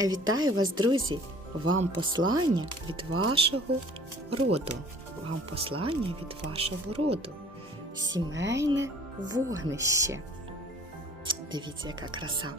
Вітаю вас, друзі! Вам послання від вашого роду. Вам послання від вашого роду. Сімейне вогнище. Дивіться, яка краса.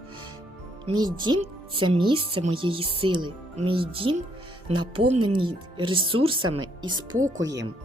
Мій дім це місце моєї сили. Мій дім наповнений ресурсами і спокоєм.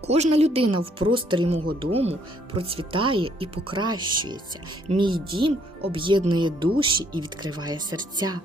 Кожна людина в просторі мого дому процвітає і покращується. Мій дім об'єднує душі і відкриває серця.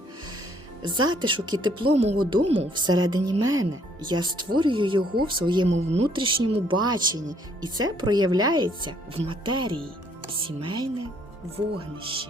Затишок і тепло мого дому всередині мене. Я створюю його в своєму внутрішньому баченні, і це проявляється в матерії. Сімейне вогнище.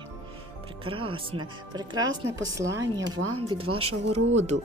Прекрасне, прекрасне послання вам від вашого роду.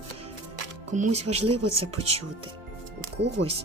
Комусь важливо це почути. У когось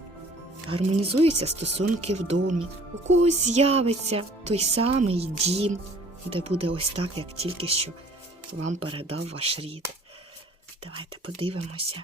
гармонізуються стосунки в домі, у когось з'явиться той самий дім, де буде ось так, як тільки що вам передав ваш рід. Давайте подивимося,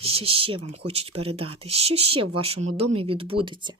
що ще вам хочуть передати, що ще в вашому домі відбудеться.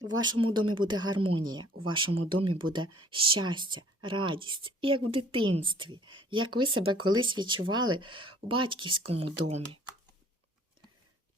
У вашому домі буде гармонія, у вашому домі буде щастя, радість, як в дитинстві, як ви себе колись відчували у батьківському домі.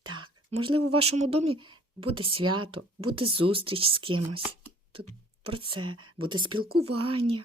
Так, можливо, в вашому домі буде свято, буде зустріч з кимось. Тут про це буде спілкування.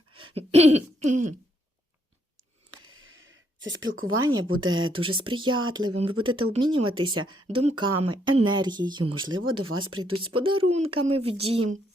Це спілкування буде дуже сприятливим, ви будете обмінюватися думками, енергією, можливо, до вас прийдуть з подарунками в дім.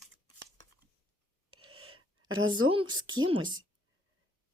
Разом з кимось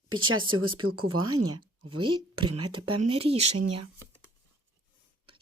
під час цього спілкування ви приймете певне рішення,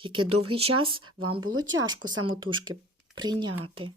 яке довгий час вам було тяжко самотужки прийняти.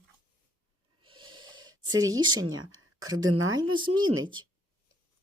Це рішення кардинально змінить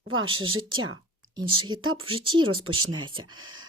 ваше життя інший етап в житті розпочнеться.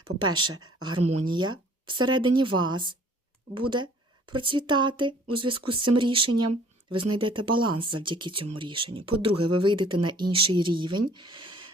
По-перше, гармонія всередині вас буде процвітати у зв'язку з цим рішенням. Ви знайдете баланс завдяки цьому рішенню. По-друге, ви вийдете на інший рівень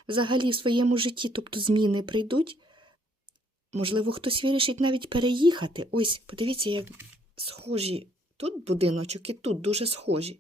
взагалі в своєму житті, тобто зміни прийдуть. Можливо, хтось вирішить навіть переїхати. Ось, подивіться, як схожі тут будиночок і тут дуже схожі.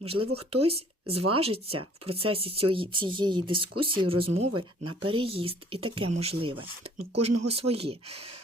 Можливо, хтось зважиться в процесі цієї, дискусії, розмови на переїзд, і таке можливе. Ну, кожного своє.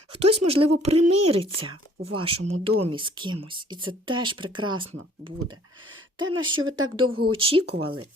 Хтось, можливо, примириться у вашому домі з кимось, і це теж прекрасно буде. Те, на що ви так довго очікували,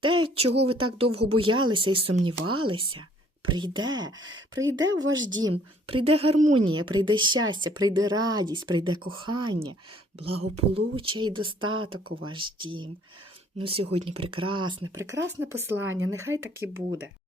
те, чого ви так довго боялися і сумнівалися, прийде, прийде в ваш дім, прийде гармонія, прийде щастя, прийде радість, прийде кохання, благополуччя і достаток у ваш дім. Ну, сьогодні прекрасне, прекрасне послання, нехай так і буде.